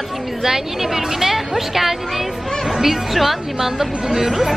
tatilimizden yeni bölümüne hoş geldiniz. Biz şu an limanda bulunuyoruz.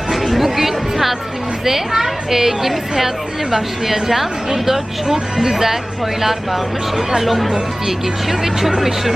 Bugün tatilimize e, gemi seyahatine başlayacağız. Burada çok güzel koylar varmış. Palongbok diye geçiyor ve çok meşhur.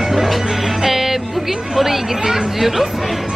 E, bugün orayı gezelim diyoruz.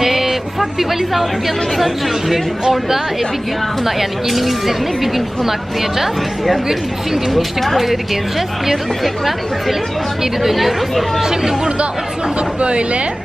E, ufak bir valiz aldık yanımıza çünkü orada e, bir gün kona yani geminin üzerine bir gün konaklayacağız. Bugün bütün gün işte koyları gezeceğiz. Yarın tekrar otele geri dönüyoruz. Şimdi burada oturduk böyle.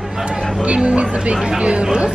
Gemimizi bekliyoruz.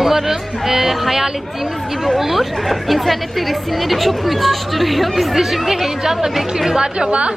Umarım e, hayal ettiğimiz gibi olur. İnternette resimleri çok müthiş duruyor. Biz de şimdi heyecanla bekliyoruz acaba.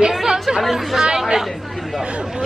Esas aynen.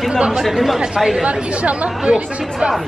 Burada bakın kaç var. İnşallah böyle çıkar.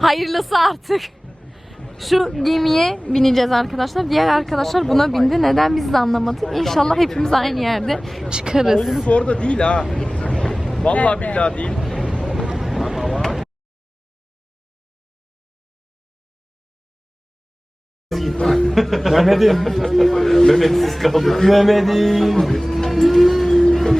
Hayırlısı artık. Şu gemiye bineceğiz arkadaşlar. Diğer arkadaşlar buna bindi. Neden biz de anlamadık. İnşallah hepimiz aynı yerde çıkarız. Oğlumuz orada değil ha. Vallahi billahi değil. Mehmet'im. Mehmetsiz kaldık. Mehmet'im.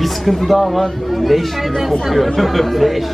Bir sıkıntı daha var. Leş gibi kokuyor. Leş.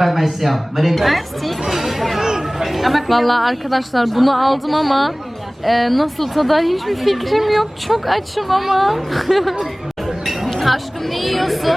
By myself. My name is Vallahi arkadaşlar bunu aldım ama e, nasıl tadar hiçbir fikrim yok. Çok açım ama. Aşkım ne yiyorsun?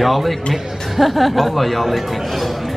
Yağlı ekmek. Vallahi yağlı ekmek.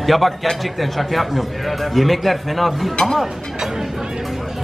Ya bak gerçekten şaka yapmıyorum. Yemekler fena değil ama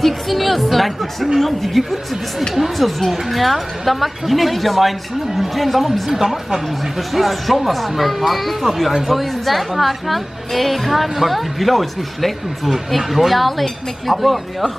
Tiksiniyorsun. ben tiksinmiyorum. Die Gewürze, das unser so. Ya damak tadına Yine hiç- diyeceğim aynısını. Güleceğin zaman bizim damak verstehst du schon was ich meine? Farklı tadıyor einfach. O yüzden Hakan e, karnını Bak die Pilav nicht schlecht und so. ek, mit Rollen yağlı und so. ekmekle Aber doyuruyor.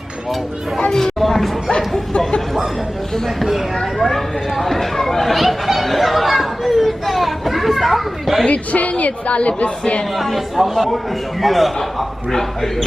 Wir chillen jetzt alle bisschen.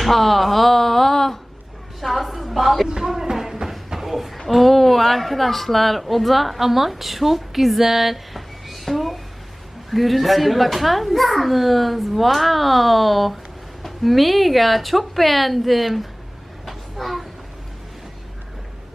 Aha. Oo arkadaşlar oda ama çok güzel. Şu görüntüye bakar mısınız? Wow. Mega çok beğendim.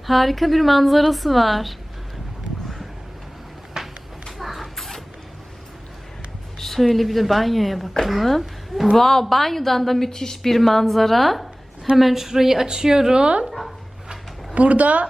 Harika bir manzarası var. Şöyle bir de banyoya bakalım. Wow, banyodan da müthiş bir manzara. Hemen şurayı açıyorum. Burada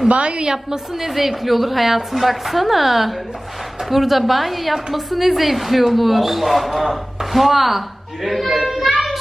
banyo yapması ne zevkli olur hayatım baksana. Burada banyo yapması ne zevkli olur. Hoa.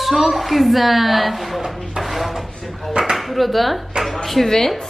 Çok güzel. Burada küvet.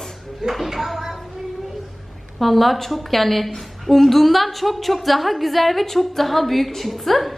Vallahi çok yani umduğumdan çok çok daha güzel ve çok daha büyük çıktı.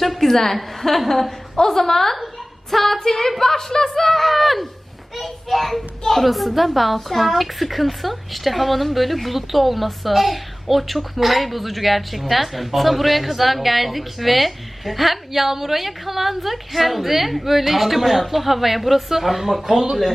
Çok güzel. o zaman tatil başlasın. Burası da balkon. Tek sıkıntı işte havanın böyle bulutlu olması. O çok moral bozucu gerçekten. Ta buraya kadar geldik ve hem yağmura yakalandık hem de böyle işte bulutlu havaya. Burası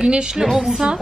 güneşli olsa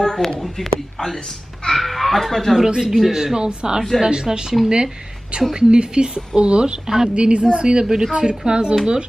Burası güneşli olsa arkadaşlar şimdi çok nefis olur. Hem denizin suyu da böyle türkuaz olur.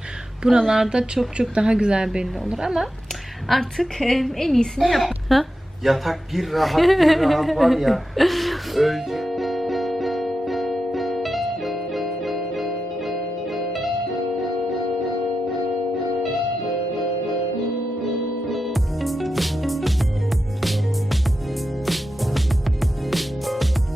Buralarda çok çok daha güzel belli olur ama artık en iyisini yap. Ha? Yatak bir rahat bir rahat var ya. Öldü.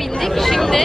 Bindik. Şimdi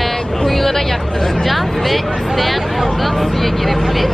e, koyulara yaklaşacağız ve isteyen orada suya girebilir.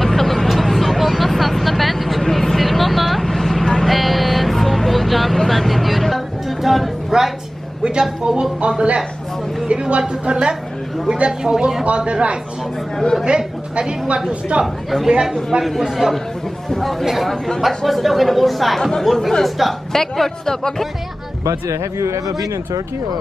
Bakalım çok soğuk olmazsa aslında ben de çok isterim ama e, soğuk olacağını zannediyorum. that forward on the left. If you want to turn left, we just forward on the right. Okay? And if you want to stop, we have to backward stop. Okay? Backward stop in the both sides. Won't be stop. Backward stop, okay? But uh, have you ever been in Turkey or?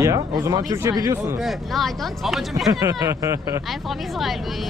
Yeah, o zaman Türkçe biliyorsunuz. No, I don't. I'm from Israel. We,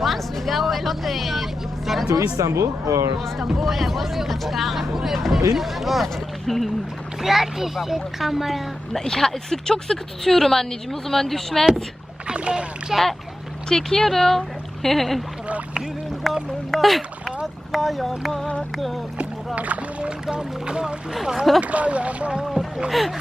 once we go a lot uh, To Istanbul or Istanbul. I was in Kashgar. in? kamera. Ya, sık, çok sıkı tutuyorum anneciğim o zaman düşmez. Hadi çek. Çekiyorum. Atlayamadım Murat gülün damından atlayamadım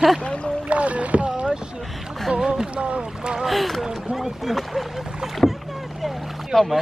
Ben o yere aşık olamadım Tamam.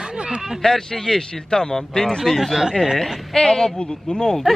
Her şey yeşil tamam. Deniz de yeşil. Ee, Ee? hava bulutlu ne oldu?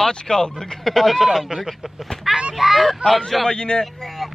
Aç kaldık. Aç kaldık. akşama yine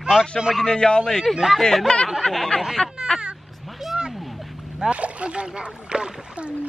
akşama yine yağlı ekmek. Ee, ne oldu sonra?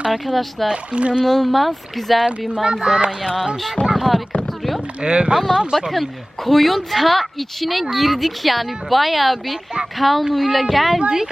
Arkadaşlar inanılmaz güzel bir manzara ya. Çok harika duruyor. Evet, Ama bakın familya. koyun ta içine girdik yani bayağı bir kanuyla geldik.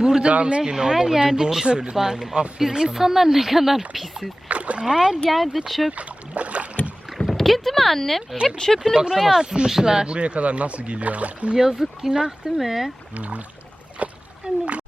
Burada bile her yerde çöp var. Biz insanlar ne kadar pisiz. Her yerde çöp. Gitti mi annem? Hep çöpünü Baksana, buraya su atmışlar. şişeleri Buraya kadar nasıl geliyor? Yazık günah değil mi?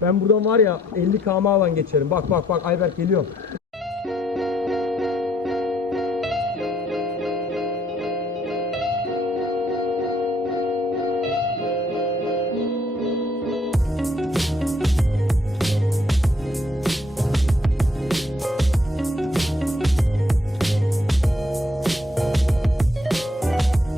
Ben buradan var ya 50 km alan geçerim. Bak bak bak Ayberk geliyor.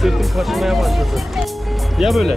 Sırtım kaşımaya başladı. Ya böyle.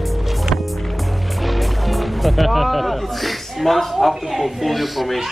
months after portfolio formation.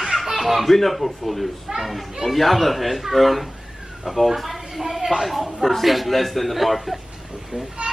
Winner portfolios, on the other hand, earn about 5% less than the market.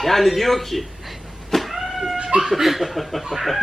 Yani diyor ki,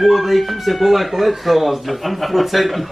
Bu odayı kimse kolay kolay tutamaz diyor. Prosent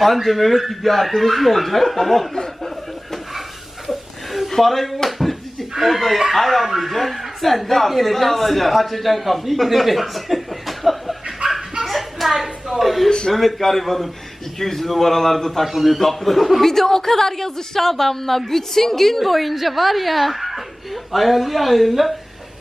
Anca Mehmet gibi bir arkadaşın olacak tamam. Parayı ödeyecek. odayı ayarlayacak, Sen de geleceksin, açacaksın kapıyı gireceksin. Mehmet garibanım 200 numaralarda takılıyor kapıda. Bir de o kadar yazıştı adamla. Bütün gün boyunca var ya. Ayarlıyor ayarlıyor.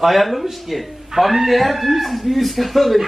Ayarlamış ki. Familya her türlü siz bir üst kata verin.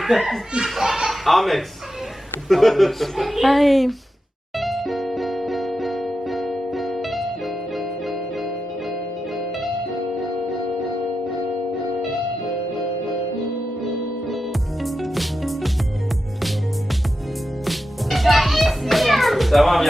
Amex. Ay.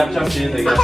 Yapacağım seni de gel.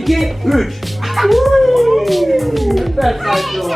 İki, üç. Süper saçlı o.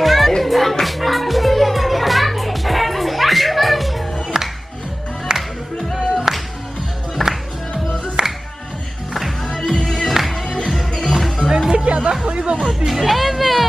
Evet.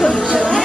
Wow,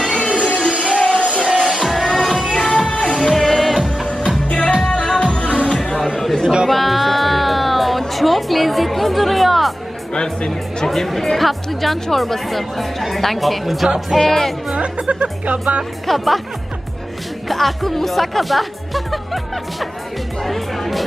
Seni çekeyim mi? Patlıcan çorbası. Danke. Patlıcan Evet. Kabak. Kabak. Ka- Aklım musakada.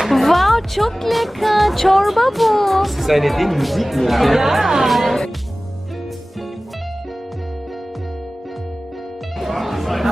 wow, çok lekker. Çorba bu. Sen dediğin müzik mi?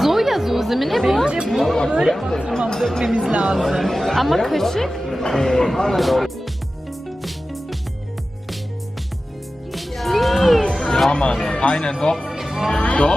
Zoya Zuzi mi ne bu? Bence bu böyle tamam dökmemiz lazım. Ama kaşık? Aman. Aynen do. Do.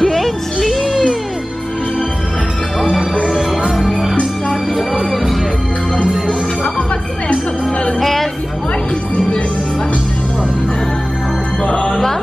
Gençlik. Ama baksana ya kadınların. Evet. Bak.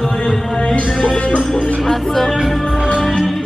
Nasıl?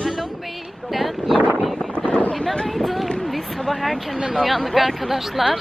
Hello Bey'den yeni bir günden günaydın. Biz sabah erkenden uyandık arkadaşlar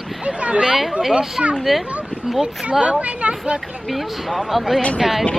ve e, şimdi botla ufak bir adaya geldik.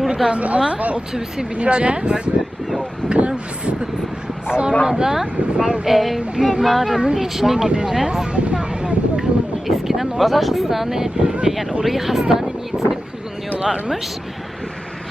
Buradan da otobüse bineceğiz. Bakar mısın? Sonra da e, büyük mağaranın içine gireceğiz. Bakalım eskiden orada hastane e, yani orayı hastane niyetine kullanıyorlarmış.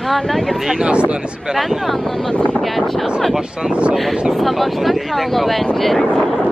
Hala Neyin yasak. hastanesi ben, Ben de anlamadım. gerçi ama Savaştan, savaştan, kalma, savaştan neyden kalma bence.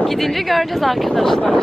Gidince göreceğiz arkadaşlar.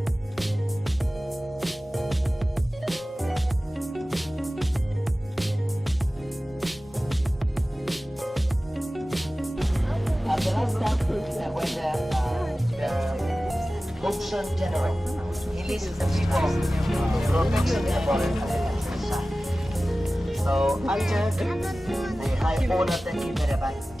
So under the high order, thank you very much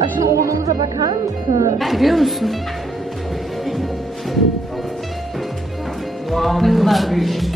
Aşkım oğlumuza bakar mısın? Biliyor musun? Thank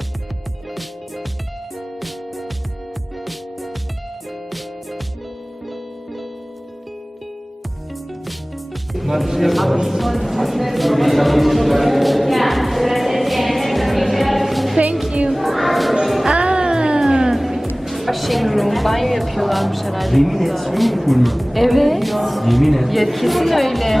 Evet. Yemin et. Ya kesin öyle.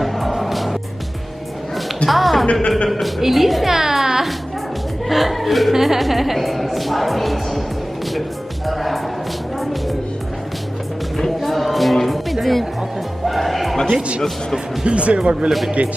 Aa, Elisa. Hadi. Bak geç. Liseye bak böyle bir geç.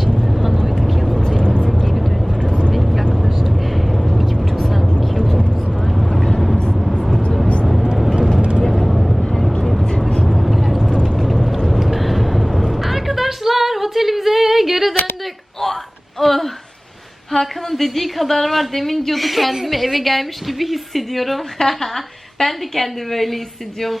Kadar var. Demin diyordu kendimi eve gelmiş gibi hissediyorum. ben de kendimi öyle hissediyorum.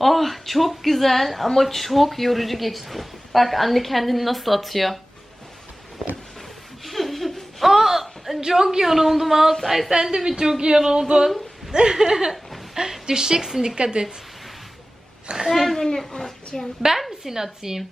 Oh çok güzel ama çok yorucu geçti. Bak anne kendini nasıl atıyor. Oh, çok yoruldum Altay. Sen de mi çok yoruldun? Düşeceksin dikkat et. Ben bunu atacağım. Ben mi seni atayım?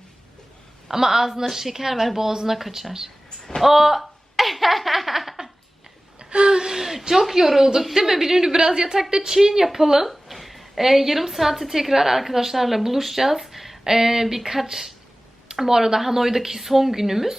Ama ağzına şeker ver boğazına kaçar. O Çok yorulduk değil mi? Birini biraz yatakta çiğin yapalım. Ee, yarım saate tekrar arkadaşlarla buluşacağız. Ee, birkaç bu arada Hanoi'daki son günümüz.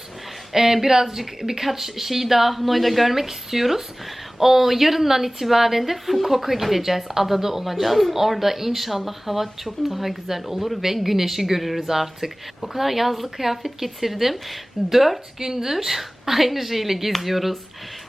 Ee, birazcık birkaç şeyi daha Hanoi'da görmek istiyoruz. O yarından itibaren de Fukuoka gideceğiz. Adada olacağız. Orada inşallah hava çok daha güzel olur ve güneşi görürüz artık. O kadar yazlık kıyafet getirdim. 4 gündür aynı şeyle geziyoruz.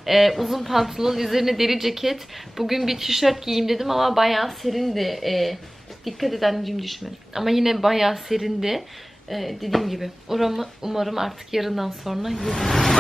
Ee, uzun pantolon, üzerine deri ceket. Bugün bir tişört giyeyim dedim ama bayağı serindi. Ee, dikkat et anneciğim düşme. Ama yine bayağı serindi. Ee, dediğim gibi umarım, umarım artık yarından sonra yemek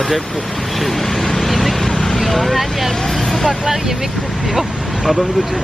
Acayip koktu bir şey. kokuyor. Her yer bütün sokaklar yemek kokuyor. Adamı da çek.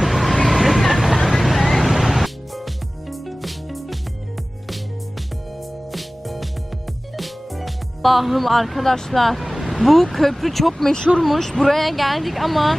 Allah'ım arkadaşlar bu köprü çok meşhurmuş. Buraya geldik ama,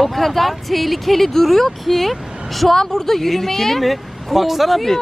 o kadar tehlikeli duruyor ki şu an burada yürümeye Tehlikeli mi? Baksana bir.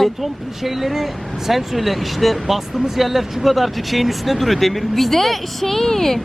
Beton şeyleri sen söyle işte bastığımız yerler şu kadarcık şeyin üstüne duruyor demirin. Bir de şey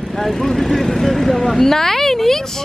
Nein hiç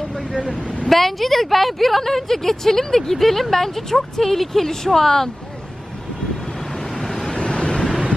Bence de ben bir an önce geçelim de gidelim Bence çok tehlikeli şu an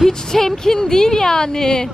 Hiç temkin değil yani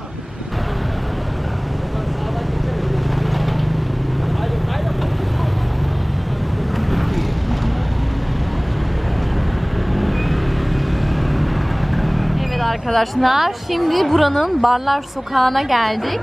Evet arkadaşlar. Şimdi buranın Barlar Sokağı'na geldik.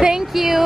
Thank you.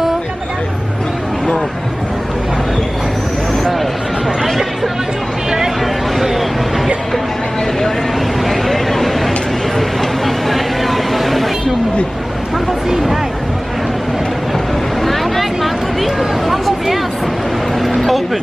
Open.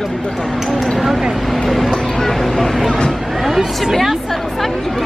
İçi beyaz sarımsak gibi.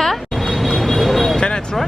Ha? Can I try?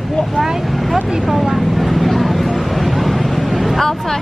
Altay.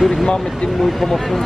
Dur imam ettiğim bu uykumasın.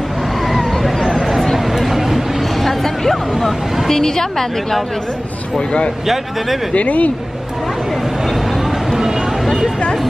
Sen, sen biliyor musun bunu? Deneyeceğim ben de Glaubes. Spoiler. Gel bir dene bir. Deneyin.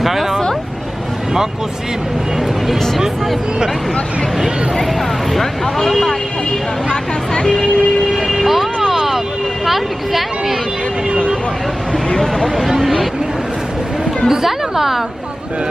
Nasıl? Manko sim. Ekşimsin. Havalı bari tadıyor. Hakan sen? Aa, harbi güzelmiş. Güzel ama.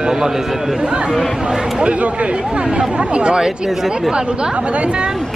Valla lezzetli. It's okay. Gayet lezzetli.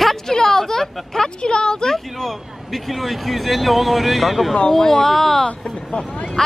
Kaç kilo aldın? Kaç kilo aldın? Kilo 1 kilo 250 10 euroya Kanka bunu geliyor. Oha.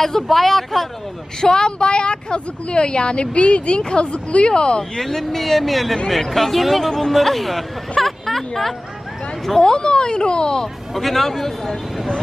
Also bayağı ka- şu an bayağı kazıklıyor yani. Bildiğin kazıklıyor. Yiyelim mi yemeyelim mi? Kazığı mı bunların mı? 10 euro. Okey ne yapıyoruz?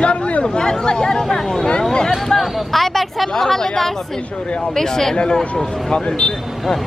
Yarılayalım. Yarıla yarıla. Yarıla. Ayberk sen bunu halledersin. Beş euroya al Beşe. ya. Helal hoş olsun. Kadın. Heh.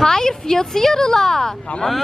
Hayır fiyatı yarıla. Tamam.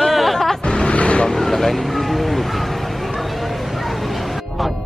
Ben.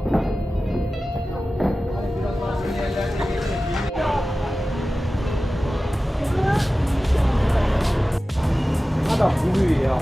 Adam buluyor ya.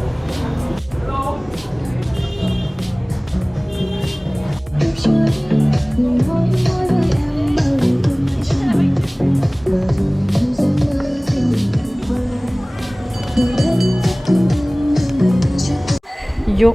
Yok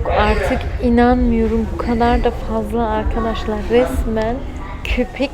artık inanmıyorum bu kadar da fazla arkadaşlar. Resmen köpek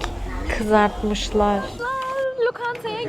kızartmışlar.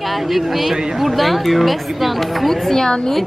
Geldik ve burada Western Food yani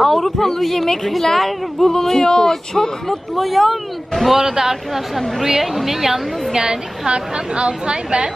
Avrupalı yemekler bulunuyor. Çok mutluyum. Bu arada arkadaşlar buraya yine yalnız geldik. Hakan, Altay, ben.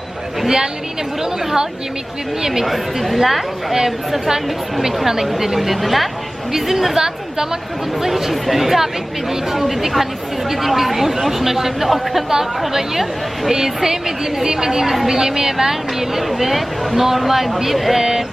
Diğerleri yine buranın halk yemeklerini yemek istediler. Ee, bu sefer lüks bir mekana gidelim dediler. Bizim de zaten damak tadımıza hiç hitap etmediği için dedik hani siz gidin biz boş boşuna şimdi o kadar parayı e, sevmediğimiz yemediğimiz bir yemeğe vermeyelim ve normal bir e,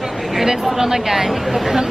restorana geldik. Bakın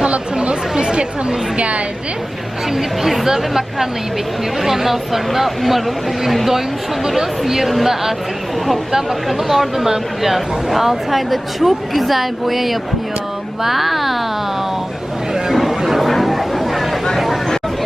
salatamız, bruschetta'mız geldi. Şimdi pizza ve makarnayı bekliyoruz. Ondan sonra da umarım bugün doymuş oluruz. Yarın da artık Kok'ta bakalım orada ne yapacağız. Altay'da çok güzel boya yapıyor. Wow.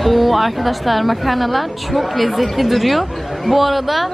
Oo arkadaşlar makarnalar çok lezzetli duruyor. Bu arada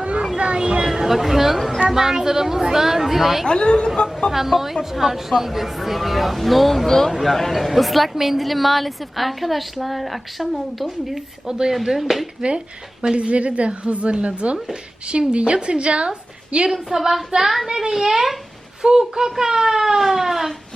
bakın manzaramız da direkt Hanoi çarşıyı gösteriyor. Ne oldu? Islak mendili maalesef. Arkadaşlar akşam oldu. Biz odaya döndük ve valizleri de hazırladım. Şimdi yatacağız. Yarın sabah da nereye? Fukuoka.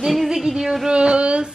Denize gidiyoruz.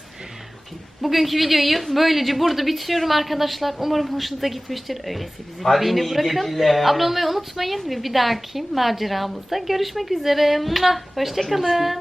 Bugünkü videoyu böylece burada bitiriyorum arkadaşlar. Umarım hoşunuza gitmiştir. Öyleyse bizi Hadi beğeni bırakın. geceler. Abone olmayı unutmayın ve bir dahaki maceramızda görüşmek üzere. Hoşçakalın.